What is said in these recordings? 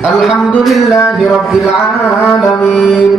الحمد لله رب العالمين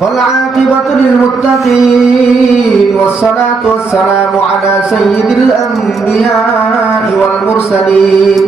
والعاقبة للمتقين والصلاة والسلام على سيد الأنبياء والمرسلين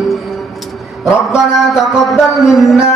ربنا تقبل منا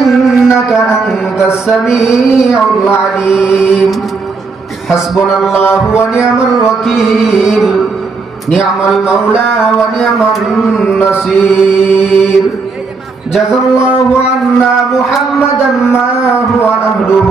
إنك أنت السميع العليم حسبنا الله ونعم الوكيل نعم المولى ونعم النصير جزى الله عنا محمدا ما هو أهله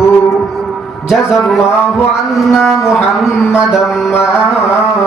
جزى الله عنا محمدا ما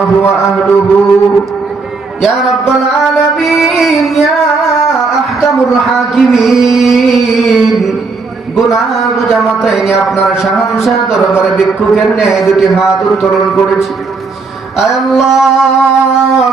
هو أهله يا رب العالمين يا أحكم الحاكمين গুনাহ জামাতাইনি আপনার শাহানশাহ দরবারে ভিক্ষুকের ন্যায় দুটি হাত উত্তোলন করেছি আয় আল্লাহ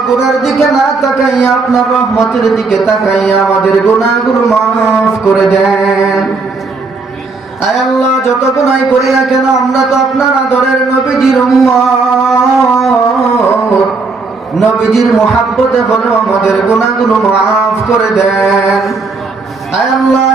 গুনার দিকে না দিকে আমাদের গুনাহগুলো মাফ করে দেন। না আমরা তো আপনার আদরের নবীজির নবীজির আমাদের মাফ করে দেন। আল্লাহ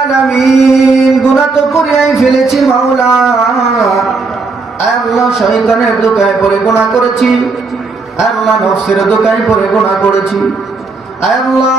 আলামিন, গুনাহ তো করিয়াই ফেলেছি মাওলা। আল্লাহ শয়তানের দোকায় পড়ে গুনাহ করেছি। আল্লাহ নফসের দোকায় পড়ে গুনাহ করেছি। আল্লাহ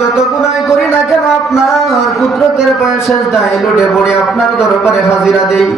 যত গুনাহ করি না কেন আপনার কুদরতের পায়ে সেজদায় লুটে পড়ে আপনার দরবারে হাজিরা দেই।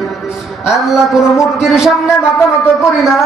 আল্লাহ কোন মূর্তির সামনে মাথা নত করি না।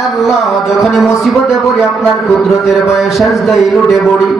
আল্লাহ যখনই মুসিবতে পড়ি, আপনার কুদরতের পায়ে সেজদায় লুটে পড়ি।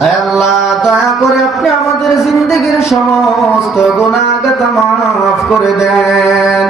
আল্লাহ, দয়া করে আপনি আমাদের জিন্দগির সমস্ত গুণাগতা মাফ করে দেন।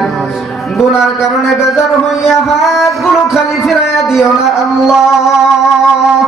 গুনার কারণে বেজার হইয়া হাতগুলো খালি ফিরাইয়া দিও না আল্লাহ।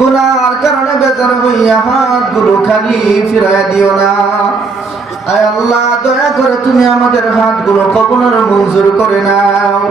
গুনার কারণে বেজার হইয়া হাতগুলো খালি ফিরাইয়া দিও না। আয় আল্লাহ, দয়া করে তুমি আমাদের হাতগুলো কবনের মঞ্জুর করে নাও।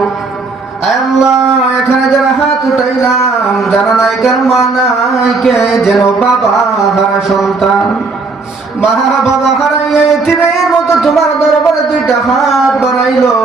আল্লাহ, এখানে যারা হাত উঠাইলাম, যারা নাই কার মা নাই, কে যেন বাবা হারা সন্তান? মা বাবা হারাইয়া এতিমের মতো তোমার দরবারে দুইটা হাত বাড়াইলো।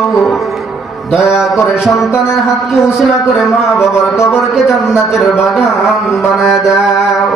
দয়া করে সন্তানের হাতকে উসিলা করে মা বাবার কবরকে জান্নাতের বাগান বানায় দাও।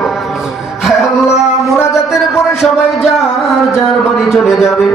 আল্লাহ, মোনাজাতের পরে সবাই যার যার বাড়ি চলে যাবে।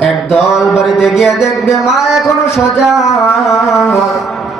একদল বাড়িতে গিয়ে দেখবে মা এখনও সজা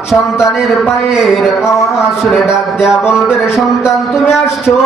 সন্তানের পায়ের আওয়াজ ডাক দেয়া বলবে রে সন্তান, তুমি আসছো।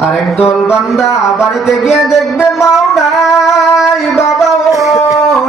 আরেক দল বান্দা বাড়িতে গিয়ে দেখবে মাও নাই, বাবাও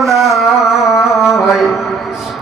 নাই।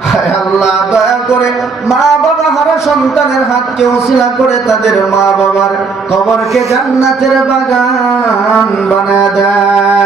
হায় আল্লাহ, দয়া করে মা বাবা হারা সন্তানের হাতকে উসিলা করে তাদের মা বাবার কবরকে জান্নাতের বাগান বানায় দাও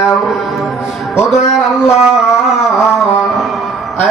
ও আল্লাহ।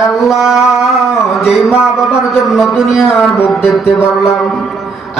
আল্লাহ মা বাবার জন্য দুনিয়ার মুখ দেখতে পারলাম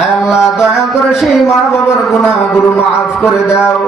আল্লাহ, দয়া করে সেই মা বাবার গুনাহগুলো মাফ করে দাও।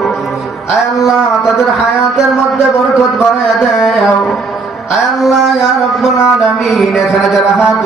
আল্লাহ, তাদের হায়াতের মধ্যে বরকত বাড়ায় দাও। আল্লাহ যারা হাত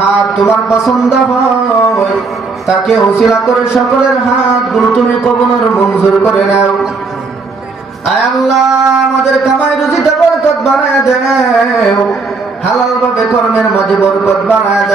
হাত তোমার পছন্দ হয়, তাকে উসিলা করে সকলের হাতগুলো তুমি কবনের মঞ্জুর করে নাও। আয় আমাদের কামাই বানায় হালাল বানায়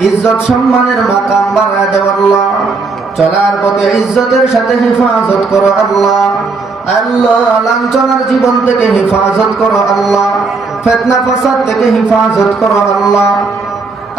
ইজ্জত সম্মানের বানায় আল্লাহ। পথে ইজ্জতের সাথে হেফাজত করো আল্লাহ। আল্লাহ জীবন থেকে হেফাজত করো আল্লাহ। ফেতনা ফাসাদ থেকে হেফাজত করো আল্লাহ।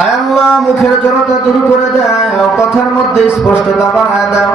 আয় আল্লাহ, মুখের জড়তা দূর করে দাও। কথার মধ্যে স্পষ্টতা বাড়ায় দাও।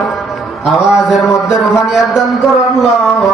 আওয়াজের মধ্যে রুহানিয়াত দান করো আল্লাহ।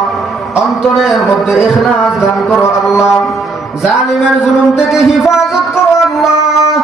অন্তরের মধ্যে ইখলাস দান করো আল্লাহ। জালিমের জুলুম থেকে হিফাজত করো আল্লাহ।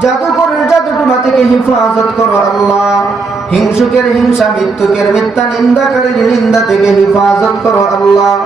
জাদুকরের জাদুটুনা থেকে হিফাজত করো আল্লাহ। হিংসুকের হিংসা, মৃত্যুকের মিথ্যা, নিন্দাকারীর নিন্দা থেকে হিফাজত করো আল্লাহ।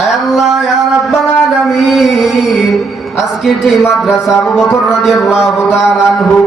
আল্লাহ, ইয়া রাব্বাল আলামিন। আজকের যে মাদ্রাসা, আবু বকর রাদিয়াল্লাহু তাআলা আনহু,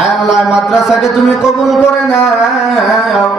আয় আল্লাহ মাদ্রাসাকে তুমি কবুল করে নাও।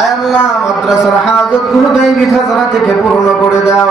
আয় আল্লাহ, মাদ্রাসার হাজতগুলো গাইবি খাজানা থেকে পূর্ণ করে দাও।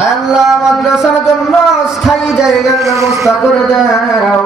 আয় আল্লাহ, মাদ্রাসার জন্য স্থায়ী জায়গার ব্যবস্থা করে দাও।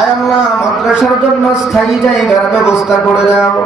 আয় আল্লাহ, মাদ্রাসার জন্য স্থায়ী জায়গার ব্যবস্থা করে দাও।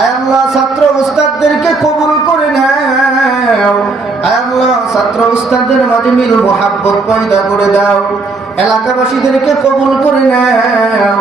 আয় আল্লাহ, ছাত্র উস্তাদদেরকে কবুল করে নাও। আয় আল্লাহ, ছাত্র উস্তাদের মাঝে মিল মোহাব্বত পয়দা করে দাও। এলাকাবাসীদেরকে কবুল করে নাও।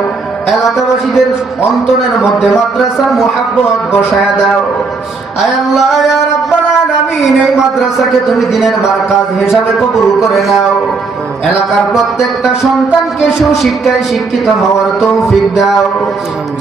এলাকাবাসীদের অন্তরের মধ্যে মাদ্রাসার মোহাব্বত বসায় দাও। আয় আল্লাহ, ইয়া রাব্বাল আলামিন, এই মাদ্রাসাকে তুমি দিনের মার্কাজ হিসাবে কবুল করে নাও। এলাকার প্রত্যেকটা সন্তানকে সুশিক্ষায় শিক্ষিত হওয়ার তৌফিক দাও।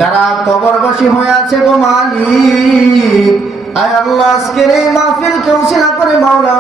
যারা কবরবাসী হয়ে আছে গো মালিক, আয় আল্লাহ, আজকের এই মাহফিল কেউ সিনা করে মাওলা।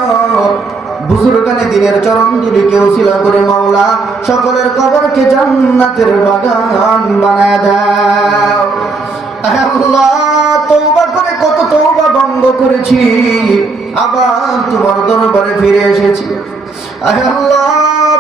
দিনের চরণ দুলি কেউ সিলা করে মাওলা, সকলের কবরকে জান্নাতের বাগান বানায় দাও। করে কত ভঙ্গ করেছি, আবার তোমার দরবারে ফিরে এসেছি। আল্লাহ,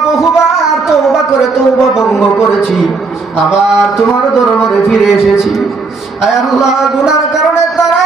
বহুবার তওবা করে ভঙ্গ করেছি, আবার তোমার দরবারে ফিরে এসেছি। আল্লাহ, গুনার কারণে তারা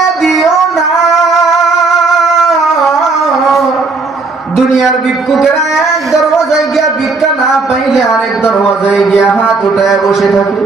দুনিয়ার ভিক্ষুকেরা এক দরওয়াজায় গিয়া ভিক্ষা না পাইলে আরেক দরওয়াজায় গিয়া হাত উঠায় বসে থাকে।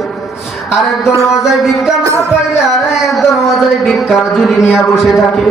আরেক দরওয়াজায় ভিক্ষা না পাইলে আরেক দরওয়াজায় ভিক্ষার ঝুলি নিয়ে বসে থাকে।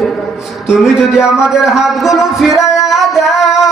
তুমি যদি আমাদের হাতগুলো ফিরাইয়া দাও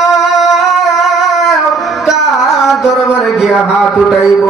কার দরবারে গিয়া হাত উঠাইব।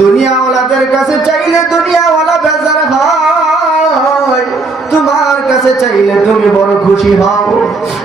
দুনিয়াওয়ালাদের কাছে চাইলে দুনিয়াওয়ালা বেজার হয়, তোমার কাছে চাইলে তুমি বড় খুশি হও।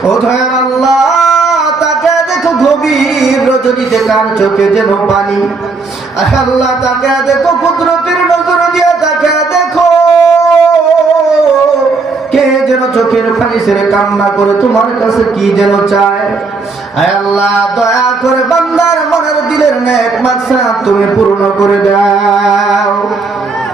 ও ধয়ার আল্লাহ গভীর রজনীতে কার চোখে যেন পানি। আল্লাহ, তাকে দেখো, কুদরতির নজর দিয়ে তাকে দেখো। কে যেন চোখের পানি কান্না করে, তোমার কাছে কি যেন চায়? আল্লাহ, দয়া করে বান্দার মনের দিলের মাকসাদ তুমি পূর্ণ করে দাও।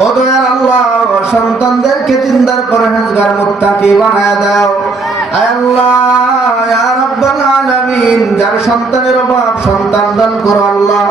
ও দয়ার আল্লাহ, সন্তানদেরকে চিন্তার পরহেজগার মুত্তাকি বানায় দাও। আল্লাহ আলামিন। যার সন্তানের অভাব, সন্তান দান করো আল্লাহ।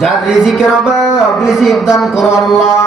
যার রিজিকের অভাব, রিজিক দান করো আল্লাহ।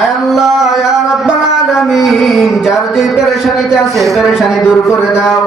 আয় আল্লাহ, ইয়া রাব্বাল আলামিন, যার যে পেরেশানিতে আছে, পেরেশানি দূর করে দাও।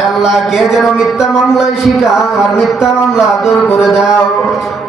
আল্লাহ, কে যেন মিথ্যা মামলায় শিকার মিথ্যা মামলা দূর করে দাও।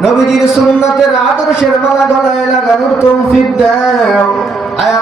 নবীজির সুন্নতের আদর্শের মালা গলায় লাগানোর তৌফিক দাও।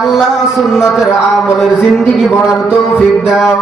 আল্লাহ, সুন্নতের আমলের জিন্দিগি তৌফিক দাও।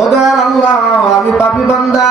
ও আল্লাহ, আমি পাপি বান্দা,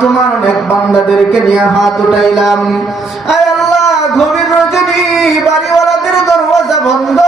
তোমার নেক বান্দাদেরকে নিয়ে হাত উঠাইলাম। আয় আল্লাহ, গভীর রজনী বাড়িওয়ালাদের দরওয়াজা বন্ধ।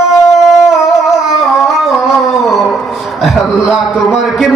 আল্লাহ, তোমার কি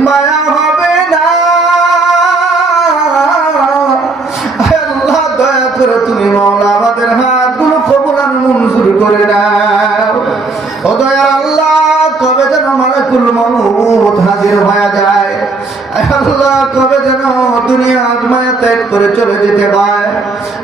করে চলে যেতে হয়।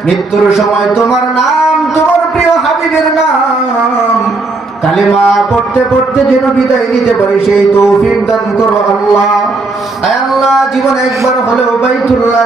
মৃত্যুর সময় তোমার নাম, তোমার প্রিয় হাবিবের নাম। কালিমা পড়তে পড়তে যেন বিদায় নিতে পারি, সেই তৌফিক দান করো আল্লাহ। আল্লাহ, জীবন একবার হলেও বাইতুল্লাহ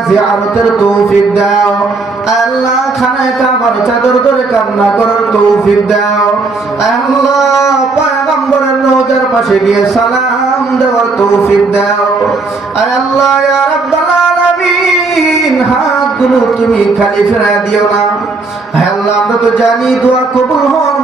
তৌফিক দাও। আল্লাহ, খানায় চাদর ধরে কান্না করার তৌফিক দাও। আল্লাহ, পয়গম্বরের রোজার পাশে গিয়ে সালাম দেওয়ার তৌফিক দাও। আল্লাহ, ইয়া রাব্বাল হাতগুলো তুমি খালি ফেরায় দিও না।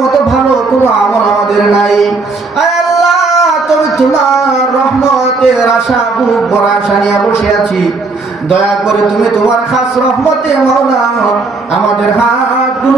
মতো ভালো কোনো আমাদের নাই। আল্লাহ তুমি তোমার আশা আশা নিয়ে বসে আছি। দয়া করে তুমি তোমার খাস রহমতে আমাদের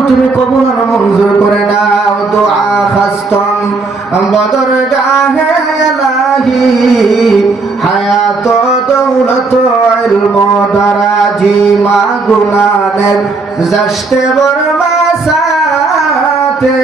তুমি কবুল মঞ্জুর করে নাও। দোয়া বদর গাহে হায়াত দৌলত ইলম দারাজি, মা গুনানের সাথে।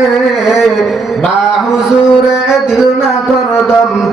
বা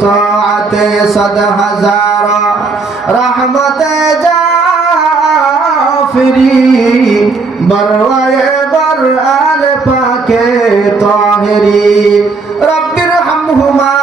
তাতে সদ হাজার রহমত জাফরি বরওয়ায়ে বর আল পাকে তাহেরি রব্বির হামহুমা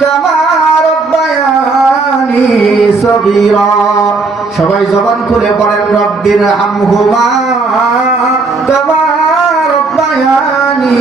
কামা রব্বায়ানি সগীরা সবাই জবান খুলে পড়েন রব্বির হামহুমা কামা রব্বায়ানি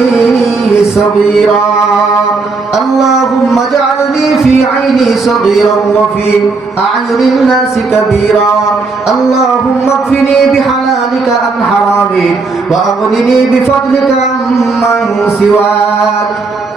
صغيرا اللهم اجعلني في عيني صغيرا وفي أعين الناس كبيرا اللهم اكفني بحلالك عن حرامي وأغنني بفضلك عمن سواك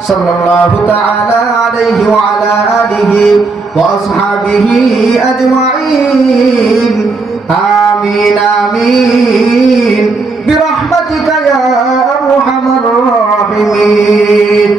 صلى الله تعالى عليه وعلى آله وأصحابه أجمعين آمين آمين برحمتك يا أرحم الراحمين আমিন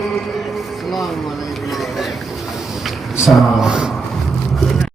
সালাম।